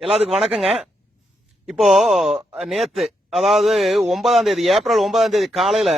எல்லாத்துக்கும் வணக்கங்க. இப்போ நேத்து அதாவது ஒன்பதாம் தேதி ஏப்ரல் ஒன்பதாம் தேதி காலையில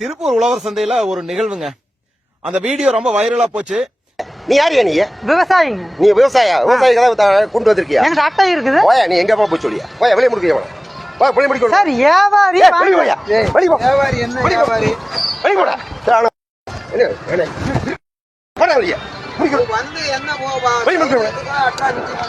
திருப்பூர் உழவர் சந்தையில ஒரு நிகழ்வுங்க. அந்த வீடியோ ரொம்ப வைரலா போச்சு. நீ யாரியா நீ? விவசாயிங்க. நீ விவசாய விவசாயி கதை கொண்டு வந்திருக்கியா? எங்க அட்டை இருக்குது. போயா நீ எங்க போய் சொல்லியா போயா வெளியே முடிக்க போயா போய் வெளியே முடிக்க சார் வியாபாரி ஏய், வெளியே போயா வெளியே போ. வியாபாரி என்ன. வியாபாரி? வெளியே போடா. என்ன என்ன? போடா வெளியே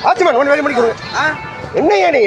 ஆச்சுமான் ஒன்று வெளியே முடிக்கணும் என்னையா நீ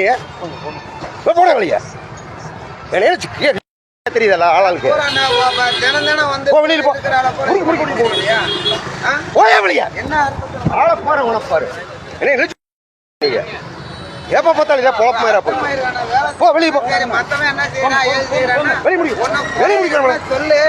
போய் போடா வெளியே. என்ன தெரியுதல்ல ஆளாளுக்கு. வெளியில? போயா வெளியே. ஆளை பாரு உனக்கு பாரு. என்ன நீங்க எப்ப பார்த்தாலும் இதான் பொழப்பு மாதிரி வேலை போ வெளியே போ. வெளியே உன்னை வெளியே முடிக்கிறவன. சொல்லு.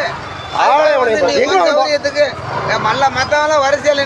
மல்ல மத்தவன்லாம் வரிசையில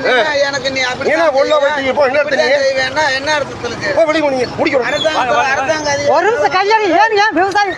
எனக்கு நீ அப்படி உள்ள வச்சு இப்போ என்ன செய்வேன்னா என்ன அர்த்தத்துக்கு போ வெளியே போனீங்க. முடிக்கணும் அரசாங்கம் அரசாங்கம் அதிகாரி ஒரு நிமிஷம் ஏன் விவசாயி?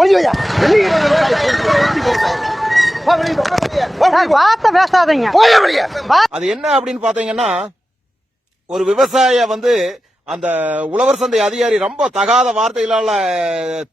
வையா. வார்த்தை பேசாதீங்க அது என்ன அப்படின்னு பாத்தீங்கன்னா ஒரு விவசாய வந்து அந்த உழவர் சந்தை அதிகாரி ரொம்ப தகாத வார்த்தைகளால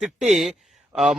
திட்டி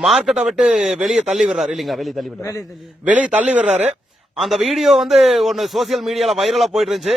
மார்க்கெட்டை விட்டு வெளியே தள்ளி விடுறாரு. இல்லைங்க வெளியே தள்ளி விடுறாரு. வெளியே தள்ளி விடுறாரு. அந்த வீடியோ வந்து ஒன்னு சோசியல் மீடியால வைரலா போயிட்டு இருந்துச்சு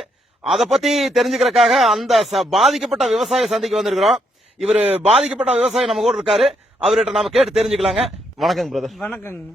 அதை பத்தி தெரிஞ்சுக்கிறதுக்காக அந்த பாதிக்கப்பட்ட விவசாய சந்தைக்கு வந்திருக்கிறோம். இவரு பாதிக்கப்பட்ட விவசாயி நம்ம கூட இருக்காரு. அவர்கிட்ட நாம கேட்டு தெரிஞ்சுக்கலாங்க. வணக்கங்க பிரதர் வணக்கங்க.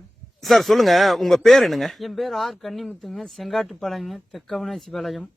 சார் சொல்லுங்க உங்க பேர் என்னங்க? என் பேர் ஆர் கன்னிமுத்துங்க செங்காட்டுப்பாளையங்க தெக்கவனாசி பாளையம்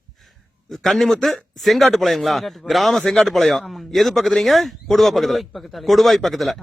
கன்னிமுத்து செங்காட்டுப்பாளையங்களா செங்காட்டுப்பாளையம். கிராம செங்காட்டுப்பாளையம் ஆமாங்க. எது பக்கத்துலங்க கொடுவா பக்கத்துல. கொடுவாய் பக்கத்துல.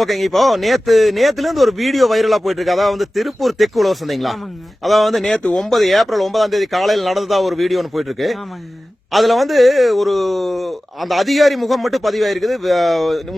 ஓகேங்க இப்போ நேத்து நேத்துல இருந்து ஒரு வீடியோ வைரலா போயிட்டு இருக்கு அதாவது வந்து திருப்பூர் தெற்கு உழவர் சந்தைங்களா? அதாவது வந்து நேத்து ஒன்பது ஏப்ரல் ஒன்பதாம் தேதி காலையில் நடந்ததா ஒரு வீடியோ ஒன்று போயிட்டு இருக்கு அதுல வந்து ஒரு அந்த அதிகாரி முகம் மட்டும் பதிவாயிருக்குது.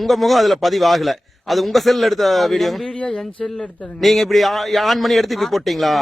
உங்க முகம் அதுல பதிவாகல. அது உங்க செல்ல எடுத்த வீடியோ? வீடியோ என் செல்ல எடுத்ததுங்க. நீங்க இப்படி ஆன் பண்ணி எடுத்து இப்படி போட்டீங்களா?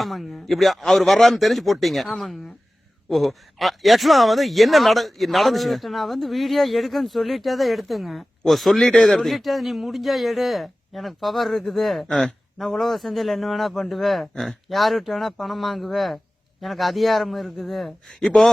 இப்படி அவர் வர்றாருன்னு தெரிஞ்சு போட்டீங்க. ஓஹோ. ஆக்சுவலா வந்து என்ன நட அவர்கிட்ட நான் வந்து வீடியோ எடுக்கன்னு சொல்லிட்டே தான் எடுத்துங்க. ஓ சொல்லிட்டே தான் சொல்லிட்டே நீ முடிஞ்சா எடு. எனக்கு பவர் இருக்குது. நான் உழவர் சந்தையில் என்ன வேணா பண்ணுவேன். யாருகிட்ட வேணா பணம் வாங்குவேன். எனக்கு அதிகாரம் இருக்குது. இப்போ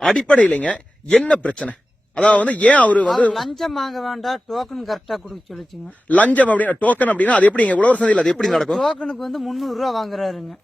அடிப்படையிலங்க என்ன பிரச்சனை? அதாவது வந்து ஏன் அவரு வந்து லஞ்சம் வாங்க வேண்டாம் டோக்கன் கரெக்டா கொடுக்க சொல்லிச்சுங்க. லஞ்சம் அப்படின்னா டோக்கன் அப்படின்னா அது எப்படிங்க உழவர் சந்தையில் அது எப்படி நடக்கும்? டோக்கனுக்கு வந்து முந்நூறு ரூபா வாங்குறாருங்க.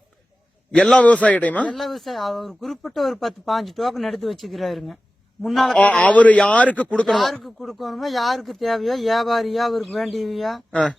எல்லா விவசாயிகிட்டையுமா? எல்லா விவசாயம் அவர் குறிப்பிட்ட ஒரு பத்து பாஞ்சு டோக்கன் எடுத்து வச்சுக்கிறாருங்க. முன்னால அவரு யாருக்கு கொடுக்கணும்? யாருக்கு கொடுக்கணுமோ யாருக்கு தேவையோ வியாபாரியா அவருக்கு வேண்டியவையா.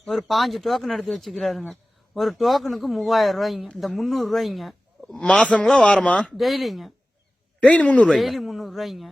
ஒரு பாஞ்சு டோக்கன் எடுத்து வச்சுக்கிறாருங்க. ஒரு டோக்கனுக்கு மூவாயிரம் ரூபாய்ங்க இந்த முந்நூறு ரூபாய்ங்க. மாசங்களா வாரமா? டெய்லிங்க. டெய்லி முந்நூறு ரூபாய் டெய்லி முந்நூறு ரூபாய்ங்க.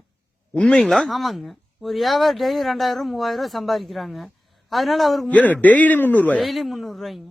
உண்மைங்களா? ஆமாங்க. ஒரு வியாபாரி டெய்லி ரெண்டாயிரம் மூவாயிரம் ரூபாய் சம்பாதிக்கிறாங்க. அதனால அவருக்கு டெய்லி முந்நூறு ரூபாய்? டெய்லி முந்நூறு ரூபாய்ங்க.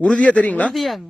உறுதியா தெரியுங்களா? உறுதியாங்க.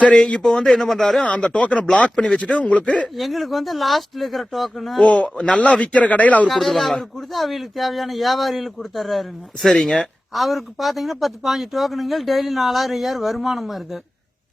சரி இப்போ வந்து என்ன பண்றாரு? அந்த டோக்கனை பிளாக் பண்ணி வச்சுட்டு உங்களுக்கு எங்களுக்கு வந்து லாஸ்ட்ல இருக்கிற டோக்கனு ஓ நல்லா விக்கிற கடையில அவரு கடையில கொடுத்துருவாங்களா? அவருக்கு கொடுத்து அவங்களுக்கு தேவையான வியாபாரிகளுக்கு கொடுத்துட்றாருங்க சரிங்க. அவருக்கு பாத்தீங்கன்னா பத்து பாஞ்சு டோக்கனுங்கள் டெய்லி நாலாயிரம் ஐயாயிரம் வருமானம் வருது.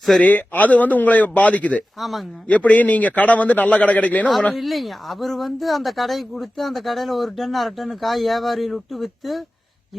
சரி அது வந்து உங்களை பாதிக்குது. ஆமாங்க. எப்படி? நீங்க கடை வந்து நல்ல கடை கிடைக்கலன்னா அவர் இல்லைங்க. அவர் வந்து அந்த கடைக்கு கொடுத்து அந்த கடையில ஒரு டன் அரை டன் காய் வியாபாரியில் விட்டு வித்து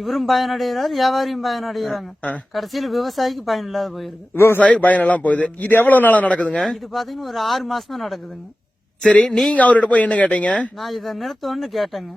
இவரும் பயனடைகிறார் வியாபாரியும் பயனடைகிறாங்க. கடைசியில விவசாயிக்கு பயன் இல்லாத போயிருது. விவசாயிக்கு பயன் எல்லாம் போகுது. இது எவ்வளவு நாளா நடக்குதுங்க? இது பாத்தீங்கன்னா ஒரு ஆறு மாசமா நடக்குதுங்க. சரி நீங்க அவர்கிட்ட போய் என்ன கேட்டீங்க? நான் இதை நிறுத்தணும்னு கேட்டேங்க.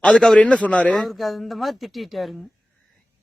அதுக்கு அவர் என்ன சொன்னாரு? அவருக்கு அது இந்த மாதிரி திட்டிட்டாருங்க.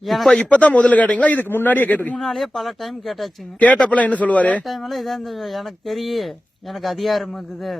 இப்ப இப்பதான் முதல்ல கேட்டீங்களா? இதுக்கு முன்னாடியே கேட்டு முன்னாலேயே பல டைம் கேட்டாச்சுங்க. கேட்டப்பெல்லாம் என்ன சொல்லுவாரு? டைம் எல்லாம் இதான் எனக்கு தெரியும் எனக்கு அதிகாரம் இருக்குது.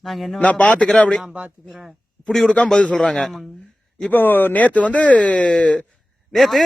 நாங்க என்ன நான் பாத்துக்கிறேன் அப்படி. நான் பாத்துக்கிறேன். புடி கொடுக்காம பதில் சொல்றாங்க. இப்போ நேத்து வந்து நேத்து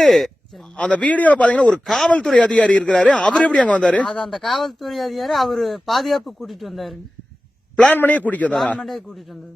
அந்த வீடியோல பாத்தீங்கன்னா ஒரு காவல்துறை அதிகாரி இருக்கிறாரு. அவர் எப்படி அங்க வந்தாரு? அது அந்த காவல்துறை அதிகாரி அவரு பாதுகாப்பு கூட்டிட்டு வந்தாருங்க பிளான் பண்ணியே குடிக்க வந்தாரா? கூட்டிட்டு வந்தது.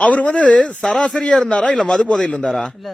அவர் வந்து சராசரியா இருந்தாரா இல்ல மது போதையில் இருந்தாரா இல்ல.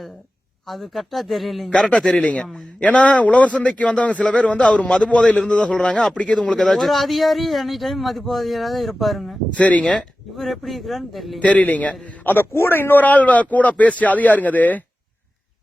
அது கரெக்டா தெரியலைங்க. கரெக்டா தெரியலீங்க. ஏன்னா உழவர் சந்தைக்கு வந்தவங்க சில பேர் வந்து அவர் மது போதையில் இருந்ததா சொல்றாங்க. அப்படிக்கு உங்களுக்கு ஏதாச்சும் ஒரு அதிகாரி எனி டைம் மதிப்போதையில தான் இருப்பாருங்க. சரிங்க. இவர் எப்படி இருக்கிறான்னு தெரியல தெரியலீங்க. அந்த கூட இன்னொரு ஆள் கூட பேசி அது யாருங்க அது?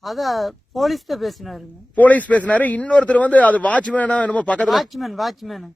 அத போலீஸ் தான் பேசினாருங்க. போலீஸ் பேசினாரு. இன்னொருத்தர் வந்து அது வாட்ச்மேனா என்னமோ பக்கத்துல வாட்ச்மேன் வாட்ச்மேன்.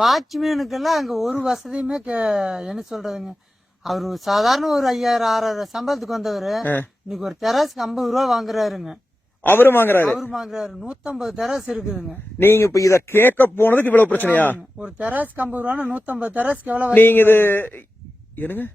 வாட்ச்மேனுக்கெல்லாம் அங்க ஒரு வசதியுமே என்ன சொல்றதுங்க? அவரு சாதாரண ஒரு ஐயாயிரம் ஆறாயிரம் சம்பளத்துக்கு வந்தவரு இன்னைக்கு ஒரு தெராசுக்கு ஐம்பது ரூபா வாங்குறாருங்க. அவரும் வாங்குறாரு. அவரு வாங்குறாரு. நூத்தம்பது தெராசு இருக்குதுங்க. நீங்க இப்ப இத கேட்க போனதுக்கு இவ்வளவு பிரச்சனையா? ஒரு தெராசுக்கு ஐம்பது ரூபான்னா நூத்தம்பது தெராசுக்கு எவ்வளவு நீங்க இது என்னங்க?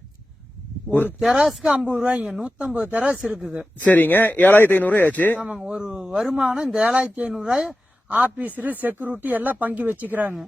ஒரு தெராசுக்கு ஐம்பது ரூபாய்ங்க. நூத்தம்பது தெராசு இருக்குது. சரிங்க. ஏழாயிரத்தி ஐநூறு ஆச்சு. ஆமாங்க. ஒரு வருமானம் இந்த ஏழாயிரத்தி ஐநூறு ரூபாய் ஆபீஸரு செக்யூரிட்டி எல்லாம் பங்கி வச்சுக்கிறாங்க.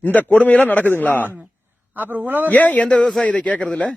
இந்த கொடுமையெல்லாம் நடக்குதுங்களா. அப்புறம் உழவர் ஏன் எந்த விவசாயி இதை கேக்குறது இல்ல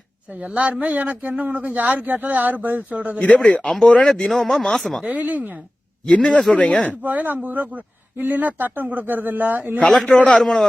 எல்லாருமே எனக்கு என்ன உனக்கு யாரு கேட்டாலும் யாரு பதில் சொல்றது இது எப்படி ஐம்பது ரூபாய் தினமா மாசமா? டெய்லிங்க. என்னங்க சொல்றீங்க? போயில ஐம்பது ரூபா இல்லைன்னா தட்டம் கொடுக்கறது இல்ல கலெக்டரோட வருமானம்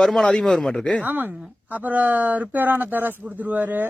வருமானம் அதிகமா வருமா இருக்கு ஆமாங்க. அப்புறம் ரிப்பேர் ஆன தெராசு கொடுத்துருவாரு.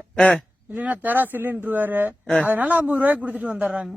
இல்லைன்னா தெராசு இல்லைன்றுவாரு. அதனால ஐம்பது ரூபாய் கொடுத்துட்டு வந்துடுறாங்க.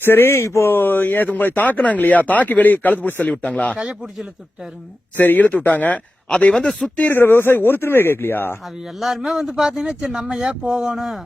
சரி இப்போ உங்களை தாக்குனாங்க இல்லையா? தாக்கி வெளியே கழுத்து பிடிச்சி தள்ளி விட்டாங்களா? கைய பிடிச்சி இழுத்து விட்டாருங்க. சரி இழுத்து விட்டாங்க. அதை வந்து சுத்தி இருக்கிற விவசாயி ஒருத்தருமே கேட்கலையா? அவ எல்லாருமே வந்து பாத்தீங்கன்னா சரி நம்ம ஏன் போகணும்?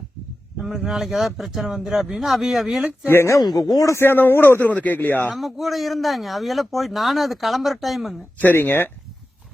நம்மளுக்கு நாளைக்கு ஏதாவது பிரச்சனை வந்துடும் அப்படின்னு அவிய அவியலுக்கு ஏங்க உங்க கூட சேர்ந்தவங்க கூட ஒருத்தர் வந்து கேட்கலையா? நம்ம கூட இருந்தாங்க. அவியெல்லாம் போய் நானும் அது கிளம்புற டைமுங்க. சரிங்க.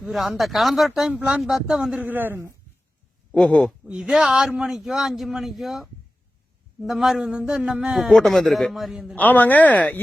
இவர் அந்த கிளம்புற டைம் பிளான் பார்த்தா வந்திருக்கிறாருங்க. ஓஹோ. இதே ஆறு மணிக்கோ அஞ்சு மணிக்கோ இந்த மாதிரி வந்து இன்னமே கூட்டம் வந்திருக்கு. ஆமாங்க.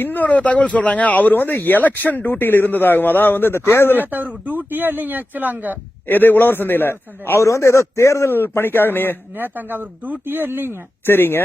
இன்னொரு தகவல் சொல்றாங்க. அவர் வந்து எலெக்ஷன் டியூட்டியில இருந்ததாகும் அதாவது வந்து இந்த தேர்தல் அவருக்கு டியூட்டியே இல்லைங்க ஆக்சுவலா அங்க. எது உழவர் சந்தையில. அவர் வந்து ஏதோ தேர்தல் பணிக்காக நேத்து அங்க அவருக்கு டியூட்டியே இல்லைங்க. சரிங்க.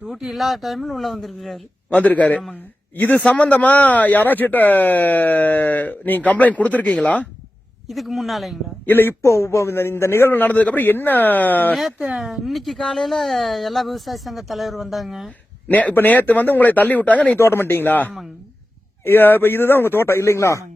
டியூட்டி இல்லாத டைம்ல உள்ள வந்திருக்காரு. ஆமாங்க. இது சம்பந்தமா யாராச்சிட்ட நீங்க கம்ப்ளைண்ட் கொடுத்திருக்கீங்களா? இதுக்கு முன்னாலேங்களா? இல்ல இப்போ இப்போ இந்த- இந்த நிகழ்வு நடந்ததுக்கு அப்புறம் என்ன நேத்து இன்னைக்கு காலையில எல்லா விவசாய சங்க தலைவர் வந்தாங்க. நே- இப்ப நேத்து வந்து உங்களை தள்ளி விட்டாங்க நீங்க தோட்டம் பண்ணிட்டீங்களா? ஆமாங்க. இப்ப இதுதான் உங்க தோட்டம் இல்லைங்களா?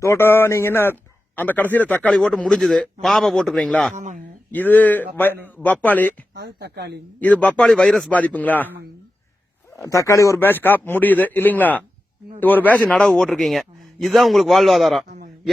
தோட்டம் நீங்க என்ன அந்த கடைசியில தக்காளி போட்டு முடிஞ்சது பாவை போட்டுக்கிறீங்களா? ஆமாங்க. இது வ- பப்பாளி. அது தக்காளி. இது பப்பாளி வைரஸ் பாதிப்புங்களா? ஆமாங்க. தக்காளி ஒரு பேட்ச் காப் முடியுது இல்லைங்களா? ஒரு பேட்ச் நடவு போட்டிருக்கீங்க. இதுதான் உங்களுக்கு வாழ்வாதாரம்.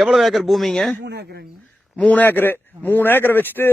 எவ்வளவு ஏக்கர் பூமிங்க? மூணு ஏக்கருங்க. மூணு ஏக்கர். மூணு ஏக்கர் வச்சுட்டு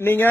நீங்க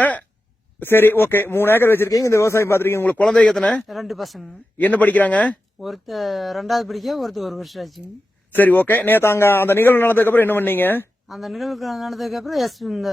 சரி ஓகே. மூணு ஏக்கர் வச்சிருக்கீங்க. இந்த விவசாயம் பாத்துருக்கீங்க உங்களுக்கு குழந்தைங்க எத்தனை? ரெண்டு பசங்க. என்ன படிக்கிறாங்க? ஒருத்த ரெண்டாவது படிக்க ஒருத்தர் ஒரு வருஷம் ஆச்சுங்க. சரி ஓகே. நேத்து அங்க அந்த நிகழ்வு நடந்ததுக்கு அப்புறம் என்ன பண்ணீங்க? அந்த நிகழ்வுக்கு நடந்ததுக்கு அப்புறம் எஸ் இந்த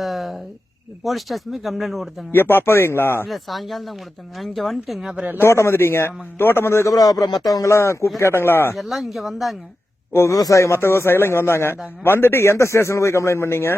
போலீஸ் ஸ்டேஷன் கம்ப்ளைண்ட் கொடுத்தங்க. எப்ப அப்பவேங்களா? இல்ல சாயங்காலம் தான் கொடுத்தங்க. இங்க வந்துட்டுங்க. அப்புறம் எல்லாம் தோட்டம் வந்துட்டீங்க. தோட்டம் வந்ததுக்கு அப்புறம் அப்புறம் மத்தவங்க எல்லாம் கூப்பிட்டு கேட்டாங்களா? எல்லாம் இங்க வந்தாங்க. ஓ விவசாயி மத்த விவசாயி எல்லாம் இங்க வந்தாங்க. வந்துட்டு எந்த ஸ்டேஷன்ல போய் கம்ப்ளைண்ட் பண்ணீங்க?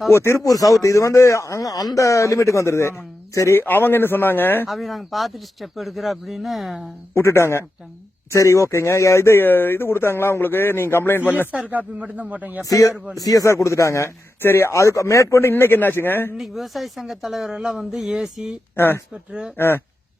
ஓ திருப்பூர் சவுத் இது வந்து அந்த லிமிட்டுக்கு வந்துருது. சரி அவங்க என்ன சொன்னாங்க? அவங்க நாங்க பாத்துட்டு ஸ்டெப் எடுக்கிறோம் அப்படின்னு விட்டுட்டாங்க. சரி ஓகேங்க. இது இது கொடுத்தாங்களா உங்களுக்கு? நீங்க கம்ப்ளைண்ட் பண்ண சிஎஸ்ஆர் காப்பி மட்டும் தான் போட்டாங்க சிஎஸ்ஆர் கொடுத்துட்டாங்க. சரி அதுக்கு மேற்கொண்டு இன்னைக்கு என்னாச்சுங்க? இன்னைக்கு விவசாய சங்க தலைவர் எல்லாம் வந்து ஏசி இன்ஸ்பெக்டர்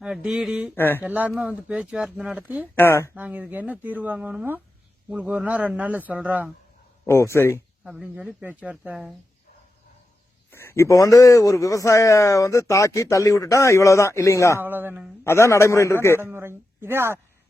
டிடி எல்லாருமே வந்து பேச்சுவார்த்தை நடத்தி. நாங்க இதுக்கு என்ன தீர்வு வாங்கணுமோ உங்களுக்கு ஒரு நாள் ரெண்டு நாள்ல சொல்றோம். ஓ சரி. அப்படின்னு சொல்லி பேச்சுவார்த்தை. இப்ப வந்து ஒரு விவசாய வந்து தாக்கி தள்ளி விட்டுட்டா இவ்வளவுதான் இல்லீங்களா? அவ்வளவுதானுங்க. அதான் நடைமுறையில் இருக்கு. நடைமுறை. இதே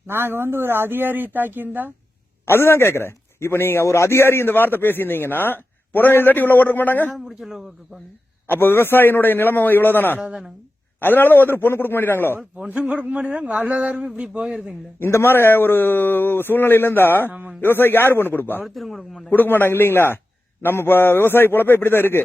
நாங்க வந்து ஒரு அதிகாரி தாக்கியிருந்தா? அதுதான் கேக்குறேன். இப்ப நீங்க ஒரு அதிகாரி இந்த வார்த்தை பேசியிருந்தீங்கன்னா புறநிலை தட்டி உள்ள ஓட்டிருக்க மாட்டாங்க? போட்டுருப்பாங்க அப்ப விவசாயினுடைய நிலைமை இவ்வளவுதானா? அதனாலதான் ஒருத்தர் பொண்ணு கொடுக்க மாட்டேங்கிறாங்களோ? பொண்ணும் கொடுக்க மாட்டேங்கிறாங்க வாழ்வாதாரமே இப்படி போயிருதுங்களே. இந்த மாதிரி ஒரு சூழ்நிலையில இருந்தா விவசாயிக்கு யாரு பொண்ணு கொடுப்பா? கொடுக்க மாட்டாங்க. கொடுக்க மாட்டாங்க இல்லீங்களா? நம்ம விவசாயி பொழப்ப இப்படிதான் இருக்கு.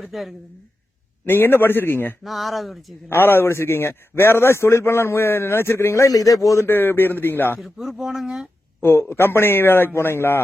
நீங்க என்ன படிச்சிருக்கீங்க? ஆறாவது படிச்சிருக்கிறேன். ஆறாவது படிச்சிருக்கீங்க. வேற ஏதாச்சும் தொழில் பண்ணலாம்னு நினைச்சிருக்கீங்களா இல்ல இதே போதுன்ட்டு இப்படி இருந்துட்டீங்களா? திருப்பூர் போனேங்க. ஓ கம்பெனி வேலைக்கு போனீங்களா?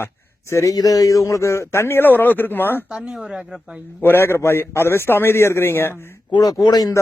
சரி இது இது உங்களுக்கு தண்ணி எல்லாம் ஓரளவுக்கு இருக்குமா? தண்ணி ஒரு ஏக்கரை பாய்ங்க ஒரு ஏக்கர் பாய். அதை வச்சுட்டு அமைதியா இருக்கிறீங்க. கூட கூட இந்த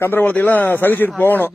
கந்தரகுலத்தை எல்லாம் சகிச்சுட்டு போகணும்.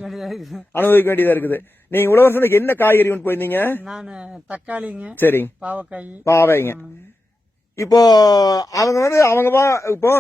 அனுபவிக்க வேண்டியதா இருக்குது. நீங்க உழவர் சந்தைக்கு என்ன காய்கறி கொண்டு போயிருந்தீங்க? நான் தக்காளிங்க சரி. பாவக்காய். பாவைங்க. இப்போ அவங்க வந்து அவங்க இப்போ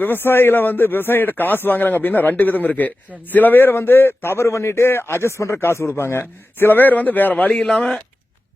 விவசாயிகளை வந்து விவசாயிகிட்ட காசு வாங்குறாங்க அப்படின்னா ரெண்டு விதம் இருக்கு. சில பேர் வந்து தவறு பண்ணிட்டு அட்ஜஸ்ட் பண்ற காசு கொடுப்பாங்க. சில பேர் வந்து வேற வழி இல்லாம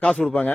காசு கொடுப்பாங்க.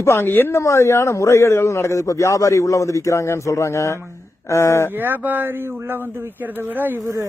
இப்போ அங்க என்ன மாதிரியான முறைகேடுகள் நடக்குது? இப்ப வியாபாரி உள்ள வந்து விக்கிறாங்கன்னு சொல்றாங்க. வியாபாரி உள்ள வந்து விக்கிறத விட இவரு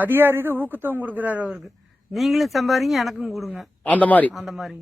அதிகாரி தான் ஊக்கத்தவும் கொடுக்கறாரு அவருக்கு. நீங்களும் சம்பாதிங்க எனக்கும் கொடுங்க. அந்த மாதிரி. அந்த மாதிரி.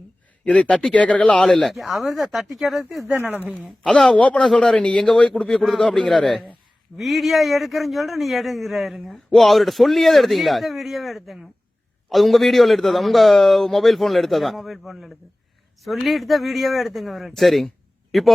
இதை தட்டி கேட்கறதுல ஆள் இல்ல. அவர் தான் தட்டி கேட்டதுக்கு இதுதான் நிலைமைங்க. அதான் ஓப்பனா சொல்றாரு நீ எங்க போய் குடுப்பிய கொடுத்துக்கோ அப்படிங்கிறாரு. வீடியோ எடுக்கிறேன்னு சொல்ற நீ எடுக்கிறாருங்க. ஓ அவர்கிட்ட சொல்லியே எடுத்தீங்களா? வீடியோவே எடுத்தேங்க. அது உங்க வீடியோல எடுத்ததா? உங்க மொபைல் போன்ல எடுத்ததா? மொபைல் போன்ல எடுத்து சொல்லிட்டு தான் வீடியோவே எடுத்துங்க அவர்கிட்ட சரி இப்போ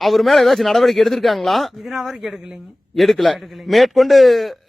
அவர் மேல ஏதாச்சும் நடவடிக்கை எடுத்திருக்காங்களா? இது நான் வரைக்கும் எடுக்கலைங்க. எடுக்கல. எடுக்கலைங்க. மேற்கொண்டு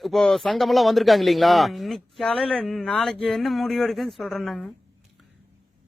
இப்போ சங்கம் எல்லாம் வந்திருக்காங்க இல்லீங்களா? இன்னைக்கு காலையில நாளைக்கு என்ன முடிவு எடுக்குன்னு சொல்றேன் நாங்க.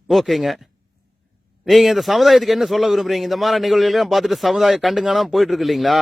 ஓகேங்க. நீங்க இந்த சமுதாயத்துக்கு என்ன சொல்ல விரும்புறீங்க? இந்த மாதிரி நிகழ்வுகள் எல்லாம் பார்த்துட்டு சமுதாயம் கண்டுங்கானாம போயிட்டு இருக்கு இல்லீங்களா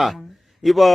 இப்போ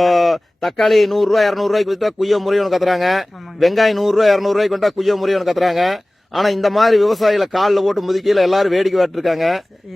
தக்காளி நூறு ரூபாய் இருநூறு ரூபாய்க்கு வித்தா குய்ய முறையோன்னு கத்துறாங்க. ஆமாங்க. வெங்காயம் நூறு ரூபாய் இருநூறு ரூபாய்க்கு வந்தா குய்ய முறையோன்னு கத்துறாங்க. ஆனா இந்த மாதிரி விவசாயிகளை காலில் போட்டு முதுக்கில எல்லாரும் வேடிக்கை விட்டுருக்காங்க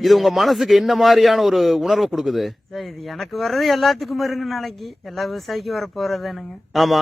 இது உங்க மனசுக்கு என்ன மாதிரியான ஒரு உணர்வை கொடுக்குது? சரி இது எனக்கு வர்றது எல்லாத்துக்கும் வருங்க நாளைக்கு. எல்லா விவசாயிக்கும் வர போறதுனுங்க ஆமா.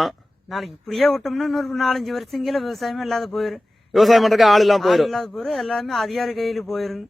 நாளைக்கு இப்படியே விட்டோம்னா இன்னொரு நாலஞ்சு வருஷங்கள விவசாயமே இல்லாத போயிரும். விவசாயம் பண்றதுக்கு ஆள் இல்லாம ஆள் போயிடும் இல்லாத போயிரும். எல்லாமே அதிகாரி கையில போயிருங்க.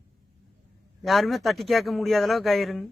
யாருமே தட்டி கேட்க முடியாத அளவுக்கு ஆயிருங்க.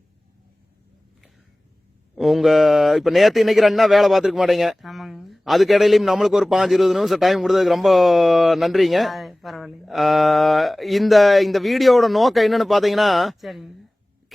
உங்க இப்ப நேத்து இன்னைக்கு ரெண்டா வேலை பார்த்துருக்க மாட்டீங்க. ஆமாங்க. அதுக்கு இடையிலயும் நம்மளுக்கு ஒரு பாஞ்சு இருபது நிமிஷம் டைம் கொடுத்ததுக்கு ரொம்ப நன்றிங்க. இந்த இந்த வீடியோவோட நோக்கம் என்னன்னு பாத்தீங்கன்னா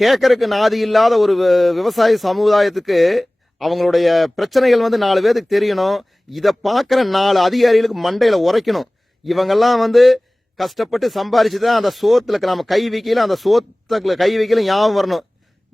கேட்கறதுக்கு நாதி இல்லாத ஒரு விவசாய சமுதாயத்துக்கு அவங்களுடைய பிரச்சனைகள் வந்து நாலு பேருக்கு தெரியணும். இத பாக்குற நாலு அதிகாரிகளுக்கு மண்டையில உரைக்கணும். இவங்கெல்லாம் வந்து கஷ்டப்பட்டு சம்பாரிச்சுதான் அந்த சோத்துல நம்ம கை வைக்கல அந்த சோத்துல கை வைக்கல ஞாபகம் வரணும்.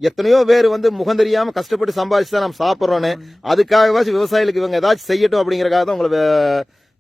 எத்தனையோ பேர் வந்து முகம் தெரியாம கஷ்டப்பட்டு சம்பாரிச்சு தான் நம்ம சாப்பிட்றோன்னு. அதுக்காகவாச்சும் விவசாயிகளுக்கு இவங்க ஏதாச்சும் செய்யட்டும் அப்படிங்கறக்காக தான் உங்களை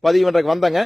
பதிவு பண்றதுக்கு வந்தாங்க.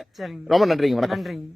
ரொம்ப நன்றிங்க வணக்கம். நன்றிங்க.